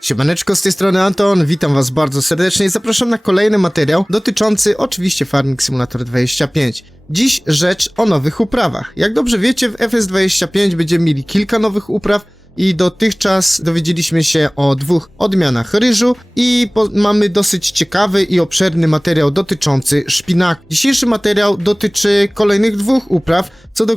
Siemaneczko, z tej strony Anton, witam was bardzo serdecznie i zapraszam na kolejny materiał dotyczący oczywiście Farming Simulator 25. Dziś rzecz o nowych uprawach. Jak dobrze wiecie, w FS25 będziemy mieli kilka nowych upraw i dotychczas dowiedzieliśmy się o dwóch odmianach ryżu i mamy dosyć ciekawy i obszerny materiał dotyczący szpinaku. Dzisiejszy materiał dotyczy kolejnych dwóch upraw, co do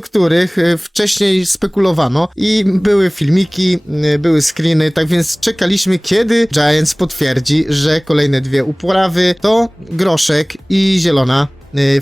których e, wcześniej spekulowano i były filmiki, e, były screeny, tak więc czekaliśmy kiedy Giants potwierdzi, że kolejne dwie uprawy to groszek i zielona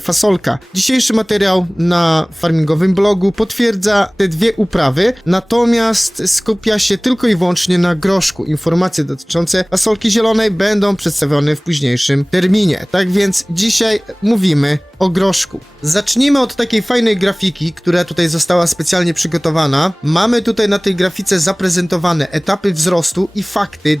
fasolka. Dzisiejszy materiał na farmingowym blogu potwierdza te dwie uprawy, natomiast skupia się tylko i wyłącznie na groszku. Informacje dotyczące fasolki zielonej będą przedstawione w późniejszym terminie. Tak więc dzisiaj mówimy o groszku. Zacznijmy od takiej fajnej grafiki, która tutaj została specjalnie przygotowana. Mamy tutaj na tej grafice zaprezentowane etapy wzrostu i fakty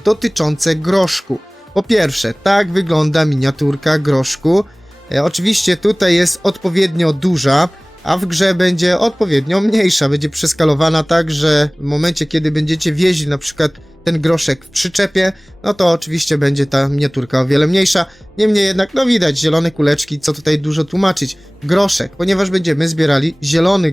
dotyczące groszku. Po pierwsze, tak wygląda miniaturka groszku. E, oczywiście tutaj jest odpowiednio duża, a w grze będzie odpowiednio mniejsza. Będzie przeskalowana tak, że w momencie, kiedy będziecie wieźli na przykład ten groszek w przyczepie, no to oczywiście będzie ta miniaturka o wiele mniejsza. Niemniej jednak, no widać, zielone kuleczki, co tutaj dużo tłumaczyć. Groszek, ponieważ będziemy zbierali zielony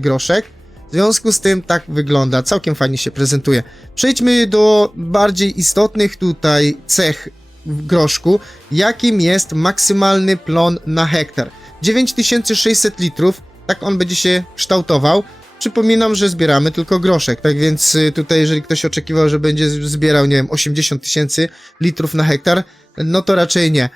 groszek, w związku z tym tak wygląda, całkiem fajnie się prezentuje. Przejdźmy do bardziej istotnych tutaj cech groszku, jakim jest maksymalny plon na hektar. 9600 litrów, tak on będzie się kształtował. Przypominam, że zbieramy tylko groszek, tak więc y, tutaj jeżeli ktoś oczekiwał, że będzie zbierał, nie wiem, 80 tysięcy litrów na hektar, no to raczej nie.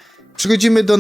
Przechodzimy do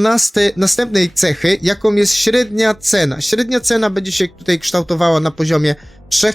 następnej cechy, jaką jest średnia cena. Średnia cena będzie się tutaj kształtowała na poziomie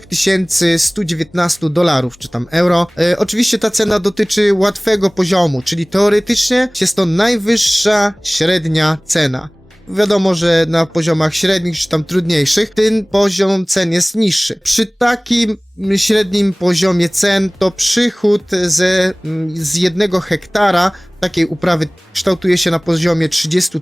3119 dolarów, czy tam euro. E, oczywiście ta cena dotyczy łatwego poziomu, czyli teoretycznie jest to najwyższa średnia cena. Wiadomo, że na poziomach średnich czy tam trudniejszych ten poziom cen jest niższy. Przy takim średnim poziomie cen to przychód ze, mm, z jednego hektara takiej uprawy kształtuje się na poziomie 30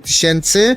tysięcy e,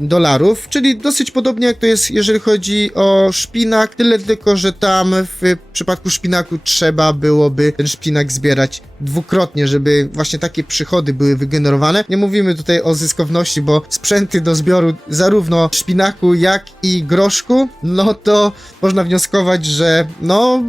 dolarów, czyli dosyć podobnie jak to jest jeżeli chodzi o szpinak, tyle tylko, że tam w przypadku szpinaku trzeba byłoby ten szpinak zbierać dwukrotnie, żeby właśnie takie przychody były wygenerowane. Nie mówimy tutaj o zyskowności, bo sprzęty do zbioru zarówno szpinaku, jak i groszku, no to można wnioskować, że no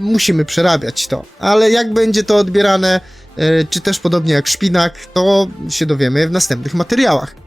musimy przerabiać to. Ale jak będzie to odbierane, e, czy też podobnie jak szpinak, to się dowiemy w następnych materiałach.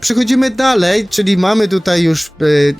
Przechodzimy dalej, czyli mamy tutaj już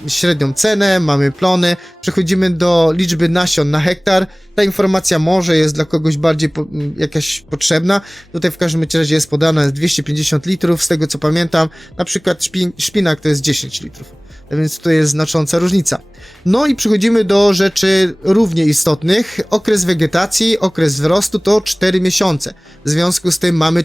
e, średnią cenę, mamy plony, przechodzimy do liczby nasion na hektar. Ta informacja może jest dla kogoś bardziej po, jakaś potrzebna. Tutaj w każdym razie jest podana jest 250 litrów, z tego co pamiętam. Na przykład szpin, szpinak to jest 10 litrów, a więc tutaj jest znacząca różnica. No i przechodzimy do rzeczy równie istotnych. Okres wegetacji, okres wzrostu to 4 miesiące. W związku z tym mamy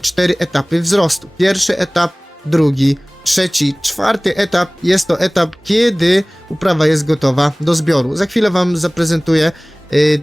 4 etapy wzrostu. Pierwszy etap, drugi, trzeci, czwarty etap jest to etap, kiedy uprawa jest gotowa do zbioru. Za chwilę Wam zaprezentuję y,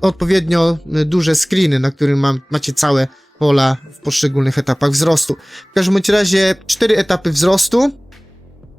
odpowiednio duże screeny, na którym mam, macie całe pola w poszczególnych etapach wzrostu. W każdym razie cztery etapy wzrostu,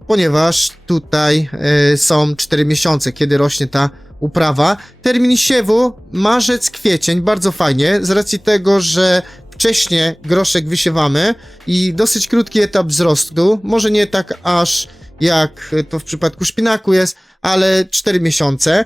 ponieważ tutaj y, są 4 miesiące, kiedy rośnie ta uprawa. Termin siewu marzec, kwiecień, bardzo fajnie, z racji tego, że wcześniej groszek wysiewamy i dosyć krótki etap wzrostu, może nie tak aż jak to w przypadku szpinaku jest, ale 4 miesiące.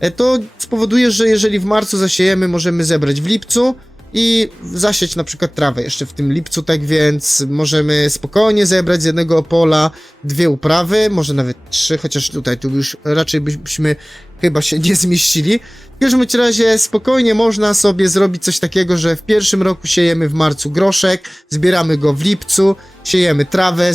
E, To spowoduje, że jeżeli w marcu zasiejemy, możemy zebrać w lipcu i zasieć na przykład trawę jeszcze w tym lipcu, tak więc możemy spokojnie zebrać z jednego pola dwie uprawy, może nawet trzy, chociaż tutaj tu już raczej byśmy chyba się nie zmieścili. W każdym razie spokojnie można sobie zrobić coś takiego, że w pierwszym roku siejemy w marcu groszek, zbieramy go w lipcu, siejemy trawę,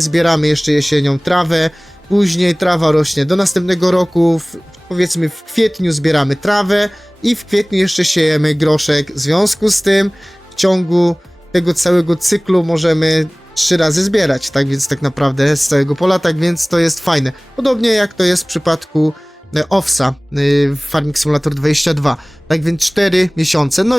zbieramy jeszcze jesienią trawę, później trawa rośnie do następnego roku, w, powiedzmy w kwietniu zbieramy trawę i w kwietniu jeszcze siejemy groszek. W związku z tym w ciągu tego całego cyklu możemy trzy razy zbierać, tak więc tak naprawdę z całego pola, tak więc to jest fajne. Podobnie jak to jest w przypadku e, Offsa y, w Farming Simulator 22. Tak więc 4 miesiące. No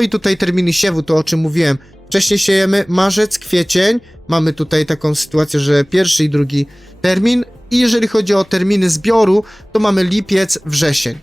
i tutaj terminy siewu, to o czym mówiłem. Wcześniej siejemy marzec, kwiecień. Mamy tutaj taką sytuację, że pierwszy i drugi termin. I jeżeli chodzi o terminy zbioru, to mamy lipiec, wrzesień.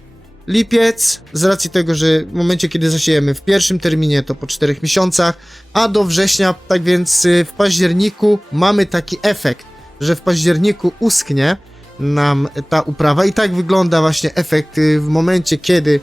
lipiec, z racji tego, że w momencie, kiedy zasiejemy w pierwszym terminie, to po 4 miesiącach, a do września, tak więc y, w październiku mamy taki efekt, że w październiku usknie nam ta uprawa. I tak wygląda właśnie efekt y, w momencie, kiedy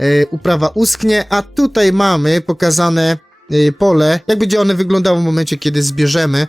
y, uprawa usknie, a tutaj mamy pokazane y, pole, jak będzie one wyglądało w momencie, kiedy zbierzemy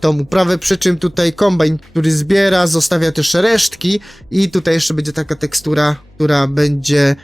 tą uprawę, przy czym tutaj kombajn, który zbiera, zostawia też resztki. I tutaj jeszcze będzie taka tekstura, która będzie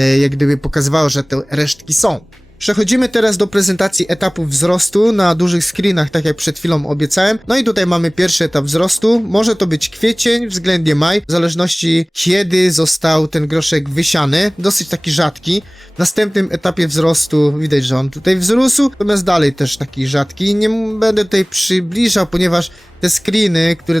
jak gdyby pokazywała, że te resztki są. Przechodzimy teraz do prezentacji etapów wzrostu na dużych screenach, tak jak przed chwilą obiecałem. No i tutaj mamy pierwszy etap wzrostu. Może to być kwiecień, względnie maj, w zależności kiedy został ten groszek wysiany. Dosyć taki rzadki. W następnym etapie wzrostu widać, że on tutaj wzrósł, natomiast dalej też taki rzadki. Nie będę tutaj przybliżał, ponieważ te screeny, które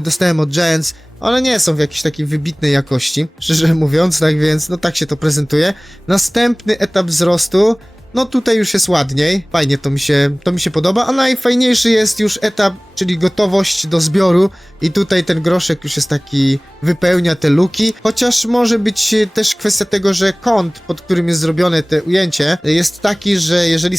dostałem od Giants, one nie są w jakiejś takiej wybitnej jakości, szczerze mówiąc, tak więc no tak się to prezentuje. Następny etap wzrostu no tutaj już jest ładniej, fajnie to mi się, to mi się podoba, a najfajniejszy jest już etap, czyli gotowość do zbioru i tutaj ten groszek już jest taki, wypełnia te luki, chociaż może być też kwestia tego, że kąt, pod którym jest zrobione te ujęcie, jest taki, że jeżeli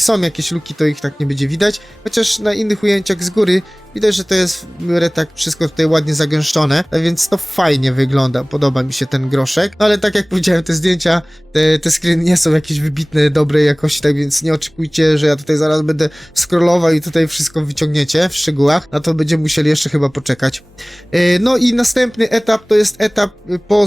są jakieś luki, to ich tak nie będzie widać, chociaż na innych ujęciach z góry widać, że to jest tak wszystko tutaj ładnie zagęszczone, więc to fajnie wygląda, podoba mi się ten groszek, no ale tak jak powiedziałem, te zdjęcia, te, te screeny nie są jakieś wybitne, dobrej jakości, tak więc nie oczekujcie, że ja tutaj zaraz będę scrollował i tutaj wszystko wyciągniecie w szczegółach, na to będziemy musieli jeszcze chyba poczekać. Yy, No i następny etap to jest etap y, po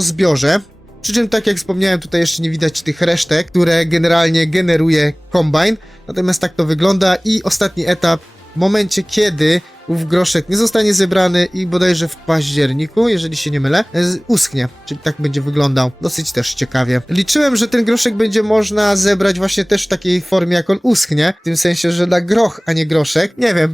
zbiorze. Przy czym, tak jak wspomniałem, tutaj jeszcze nie widać tych resztek, które generalnie generuje kombajn. Natomiast tak to wygląda. I ostatni etap, momencie kiedy ów groszek nie zostanie zebrany i bodajże w październiku, jeżeli się nie mylę, z- uschnie. Czyli tak będzie wyglądał. Dosyć też ciekawie. Liczyłem, że ten groszek będzie można zebrać właśnie też w takiej formie, jak on uschnie. W tym sensie, że na groch, a nie groszek. Nie wiem,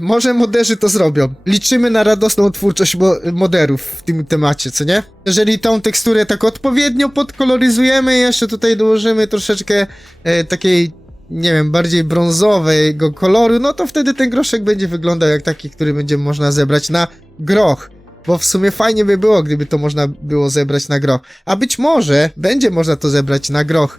może moderzy to zrobią. Liczymy na radosną twórczość mo moderów w tym temacie, co nie? Jeżeli tą teksturę tak odpowiednio podkoloryzujemy, jeszcze tutaj dołożymy troszeczkę e, takiej nie wiem, bardziej brązowego koloru, no to wtedy ten groszek będzie wyglądał jak taki, który będzie można zebrać na groch. Bo w sumie fajnie by było, gdyby to można było zebrać na groch. A być może będzie można to zebrać na groch,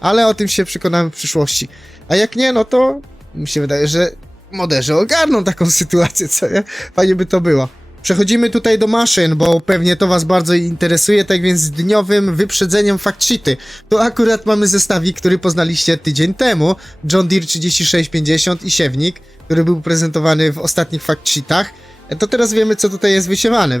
ale o tym się przekonamy w przyszłości. A jak nie, no to mi się wydaje, że moderzy ogarną taką sytuację, co nie? Fajnie by to było. Przechodzimy tutaj do maszyn, bo pewnie to was bardzo interesuje, tak więc z dniowym wyprzedzeniem fact sheety. To akurat mamy zestawik, który poznaliście tydzień temu, John Deere 3650 i siewnik, który był prezentowany w ostatnich fact sheetach. E, To teraz wiemy, co tutaj jest wysiewane.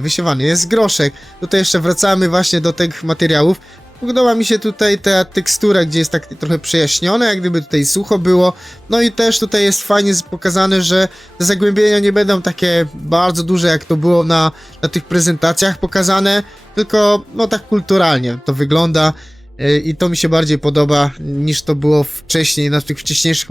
Wysiewany jest groszek. Tutaj jeszcze wracamy właśnie do tych materiałów. Podoba mi się tutaj ta tekstura, gdzie jest tak trochę przejaśnione, jak gdyby tutaj sucho było. No i też tutaj jest fajnie pokazane, że te zagłębienia nie będą takie bardzo duże, jak to było na, na tych prezentacjach pokazane, tylko no tak kulturalnie to wygląda. Yy, I to mi się bardziej podoba niż to było wcześniej na tych wcześniejszych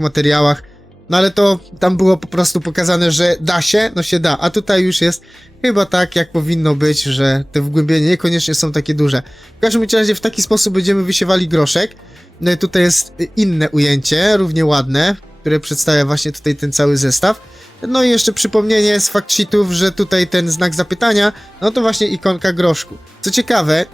materiałach. No ale to tam było po prostu pokazane, że da się, no się da, a tutaj już jest chyba tak, jak powinno być, że te wgłębienia niekoniecznie są takie duże. W każdym razie w taki sposób będziemy wysiewali groszek. No i tutaj jest inne ujęcie, równie ładne, które przedstawia właśnie tutaj ten cały zestaw. No i jeszcze przypomnienie z fact sheetów, że tutaj ten znak zapytania, no to właśnie ikonka groszku. Co ciekawe,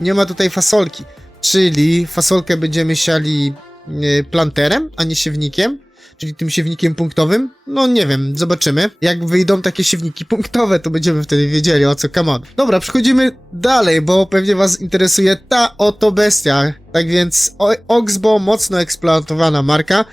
nie ma tutaj fasolki, czyli fasolkę będziemy siali y, planterem, a nie siewnikiem czyli tym siewnikiem punktowym? No nie wiem, zobaczymy. Jak wyjdą takie siewniki punktowe, to będziemy wtedy wiedzieli o co come on. Dobra, przechodzimy dalej, bo pewnie was interesuje ta oto bestia. Tak więc Oxbow, mocno eksploatowana marka.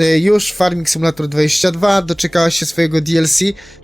Y, Już Farming Simulator 22 doczekała się swojego DLC.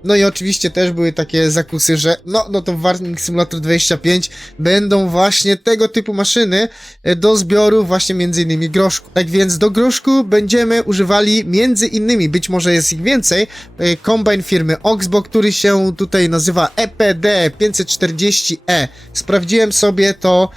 No i oczywiście też były takie zakusy, że no, no to w Farming Simulator 25 będą właśnie tego typu maszyny y, do zbioru właśnie między innymi groszku. Tak więc do groszku będziemy używali między innymi, być może jest ich więcej, y, kombajn firmy Oxbow, który się tutaj nazywa EPD 540E. Sprawdziłem sobie to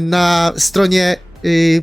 na stronie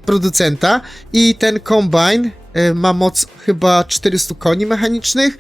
producenta i ten kombajn y, ma moc chyba 400 koni mechanicznych.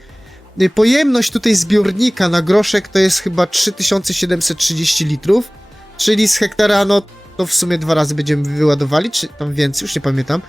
Y, Pojemność tutaj zbiornika na groszek to jest chyba 3730 litrów, czyli z hektara no to w sumie dwa razy będziemy wyładowali, czy tam więcej, już nie pamiętam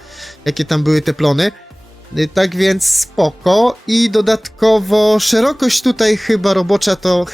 jakie tam były te plony. Y, Tak więc spoko i dodatkowo szerokość tutaj chyba robocza to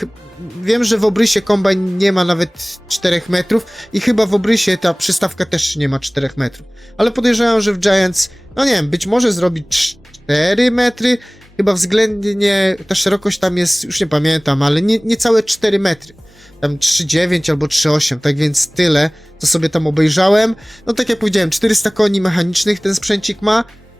wiem, że w obrysie kombajn nie ma nawet 4 metrów i chyba w obrysie ta przystawka też nie ma 4 metrów. Ale podejrzewam, że w Giants, no nie wiem, być może zrobić 4 metry, chyba względnie ta szerokość tam jest, już nie pamiętam, ale nie, niecałe 4 metry. Tam 3,9 albo 3,8, tak więc tyle, co sobie tam obejrzałem. No tak jak powiedziałem, 400 koni mechanicznych ten sprzęcik ma.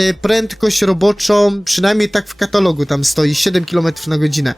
Y, Prędkość roboczą, przynajmniej tak w katalogu tam stoi 7 km na godzinę.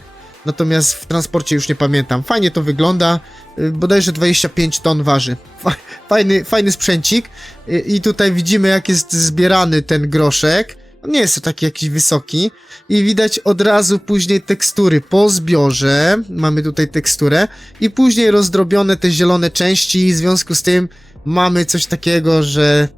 Natomiast w transporcie już nie pamiętam. Fajnie to wygląda. y, Bodajże 25 ton waży. Fa- Fajny, fajny sprzęcik. Y, I tutaj widzimy, jak jest zbierany ten groszek. On nie jest to taki jakiś wysoki. I widać od razu później tekstury po zbiorze. Mamy tutaj teksturę. I później rozdrobione te zielone części. W związku z tym mamy coś takiego, że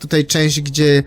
tutaj część, gdzie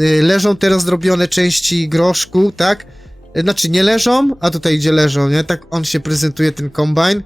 y, leżą te rozdrobione części groszku, tak? Znaczy nie leżą, a tutaj gdzie leżą, nie? Tak on się prezentuje, ten kombajn.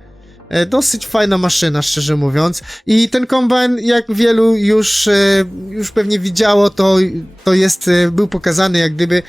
E, Dosyć fajna maszyna, szczerze mówiąc. I ten kombajn, jak wielu już, e, już pewnie widziało, to, to jest, e, był pokazany jak gdyby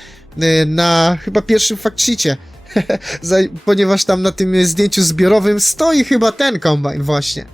na chyba pierwszym. Za- Ponieważ tam na tym zdjęciu zbiorowym stoi chyba ten kombajn właśnie.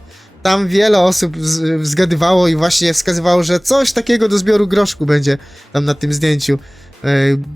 Tam wiele osób zgadywało i właśnie wskazywało, że coś takiego do zbioru groszku będzie tam na tym zdjęciu e,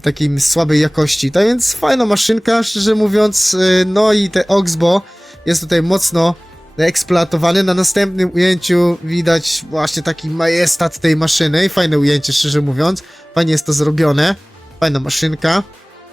takim słabej jakości. Tak więc fajna maszynka, szczerze mówiąc. E, no i te Oxbo jest tutaj mocno eksploatowany. Na następnym ujęciu widać właśnie taki majestat tej maszyny i fajne ujęcie, szczerze mówiąc. Fajnie jest to zrobione. Fajna maszynka.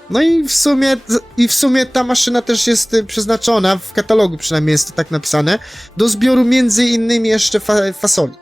No i w sumie, i w sumie ta maszyna też jest y, przeznaczona, w katalogu przynajmniej jest to tak napisane, do zbioru między innymi jeszcze fa fasoli.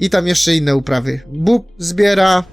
I tam jeszcze inne uprawy. Bób zbiera,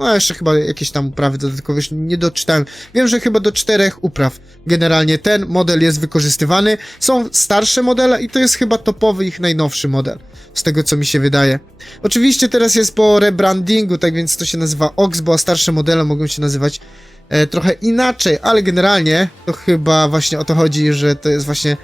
no jeszcze chyba jakieś tam uprawy dodatkowe, już nie doczytałem. Wiem, że chyba do czterech upraw generalnie ten model jest wykorzystywany. Są starsze modele i to jest chyba topowy ich najnowszy model, z tego co mi się wydaje. Oczywiście teraz jest po rebrandingu, tak więc to się nazywa Oxbo, a starsze modele mogą się nazywać e, trochę inaczej, ale generalnie to chyba właśnie o to chodzi, że to jest właśnie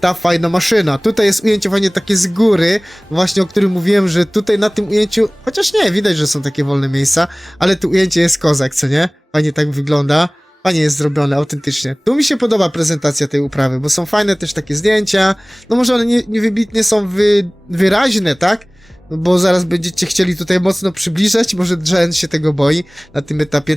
ta fajna maszyna. Tutaj jest ujęcie fajnie takie z góry, właśnie o którym mówiłem, że tutaj na tym ujęciu, chociaż nie, widać, że są takie wolne miejsca, ale tu ujęcie jest kozak, co nie? Fajnie tak wygląda. Fajnie jest zrobione, autentycznie. Tu mi się podoba prezentacja tej uprawy, bo są fajne też takie zdjęcia. No może one nie, nie wybitnie są wy, wyraźne, tak? No Bo zaraz będziecie chcieli tutaj mocno przybliżać, może Giant się tego boi. Na tym etapie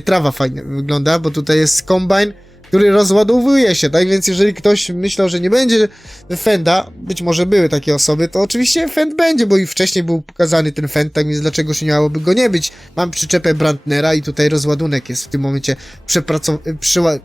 trawa fajnie wygląda, bo tutaj jest kombajn, który rozładowuje się, tak? Więc jeżeli ktoś myślał, że nie będzie Fenda, być może były takie osoby, to oczywiście Fend będzie, bo i wcześniej był pokazany ten Fend, tak więc dlaczego się miałoby go nie być? Mam przyczepę Brandnera i tutaj rozładunek jest w tym momencie przepracow-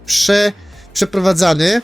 prze przeprowadzany.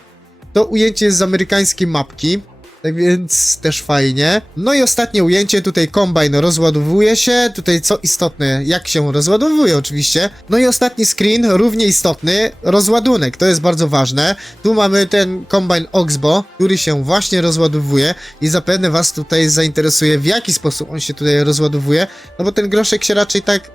To ujęcie jest z amerykańskiej mapki. Tak więc też fajnie. No i ostatnie ujęcie, tutaj kombajn rozładowuje się, tutaj co istotne, jak się rozładowuje oczywiście. No i ostatni screen, równie istotny, rozładunek, to jest bardzo ważne. Tu mamy ten kombajn Oxbo, który się właśnie rozładowuje i zapewne was tutaj zainteresuje w jaki sposób on się tutaj rozładowuje, no bo ten groszek się raczej tak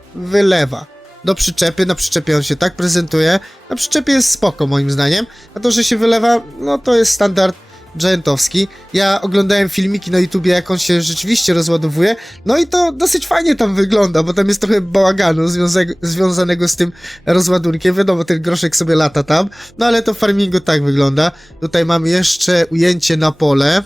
wylewa do przyczepy, na przyczepie on się tak prezentuje, na przyczepie jest spoko moim zdaniem, a to, że się wylewa, no to jest standard Giantowski. Ja oglądałem filmiki na YouTubie, jak on się rzeczywiście rozładowuje, no i to dosyć fajnie tam wygląda, bo tam jest trochę bałaganu związa- związanego z tym rozładunkiem. Wiadomo, ten groszek sobie lata tam, no ale to w farmingu tak wygląda. Tutaj mamy jeszcze ujęcie na pole.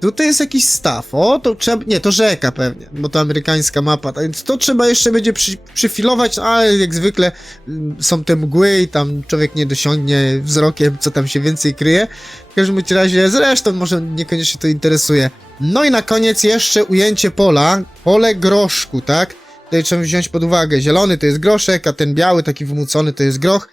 Tutaj jest jakiś staw. O, to trzeba. Nie, to rzeka pewnie, bo to amerykańska mapa. tak Więc to trzeba jeszcze będzie przy, przyfilować, ale jak zwykle mm, są te mgły i tam człowiek nie dosiągnie wzrokiem, co tam się więcej kryje. W każdym razie, zresztą może niekoniecznie to interesuje. No i na koniec jeszcze ujęcie pola. Pole groszku, tak? Tutaj trzeba wziąć pod uwagę. Zielony to jest groszek, a ten biały, taki wymucony, to jest groch.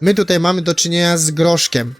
My tutaj mamy do czynienia z groszkiem.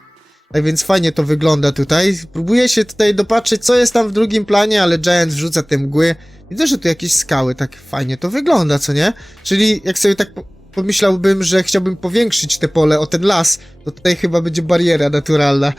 Tak więc fajnie to wygląda tutaj. Próbuję się tutaj dopatrzeć, co jest tam w drugim planie, ale Giant wrzuca te mgły. Widzę, że tu jakieś skały, tak fajnie to wygląda, co nie? Czyli jak sobie tak po- pomyślałbym, że chciałbym powiększyć te pole o ten las, to tutaj chyba będzie bariera naturalna.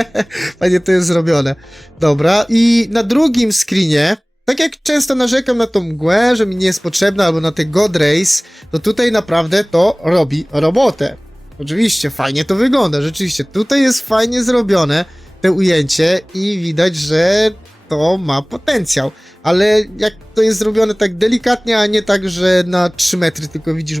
fajnie to jest zrobione. Dobra, i na drugim screenie, tak jak często narzekam na tą mgłę, że mi nie jest potrzebna, albo na te God Race, to tutaj naprawdę to robi robotę. Oczywiście, fajnie to wygląda, rzeczywiście. Tutaj jest fajnie zrobione te ujęcie i widać, że to ma potencjał. Ale jak to jest zrobione tak delikatnie, a nie tak, że na 3 metry tylko widzisz,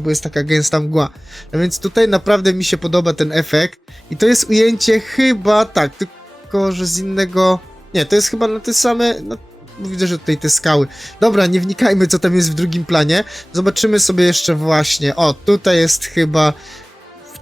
bo jest taka gęsta mgła. A więc tutaj naprawdę mi się podoba ten efekt. I to jest ujęcie chyba, tak, tylko że z innego... Nie, to jest chyba na te same... No, widzę, że tutaj te skały. Dobra, nie wnikajmy, co tam jest w drugim planie. Zobaczymy sobie jeszcze właśnie... O, tutaj jest chyba...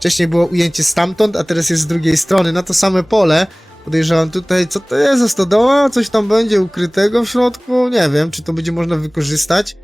Wcześniej było ujęcie stamtąd, a teraz jest z drugiej strony, na to same pole. Podejrzewam tutaj, co to jest za stodoła? Coś tam będzie ukrytego w środku? Nie wiem, czy to będzie można wykorzystać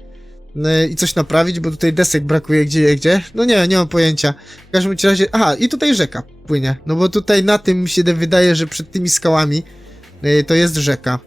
yy, i coś naprawić, bo tutaj desek brakuje gdzie, gdzie. No nie, nie mam pojęcia. W każdym razie, aha, i tutaj rzeka płynie, no bo tutaj na tym się wydaje, że przed tymi skałami yy, to jest rzeka.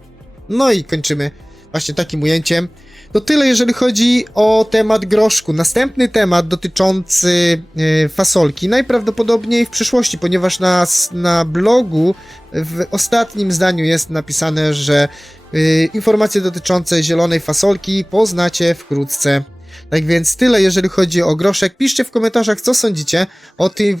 No i kończymy właśnie takim ujęciem. To tyle, jeżeli chodzi o temat groszku. Następny temat dotyczący e, fasolki. Najprawdopodobniej w przyszłości, ponieważ na, na blogu w ostatnim zdaniu jest napisane, że e, informacje dotyczące zielonej fasolki poznacie wkrótce. Tak więc tyle, jeżeli chodzi o groszek. Piszcie w komentarzach, co sądzicie o tym,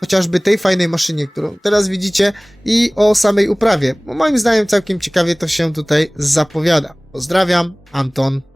chociażby tej fajnej maszynie, którą teraz widzicie i o samej uprawie. Bo moim zdaniem całkiem ciekawie to się tutaj zapowiada. Pozdrawiam, Anton.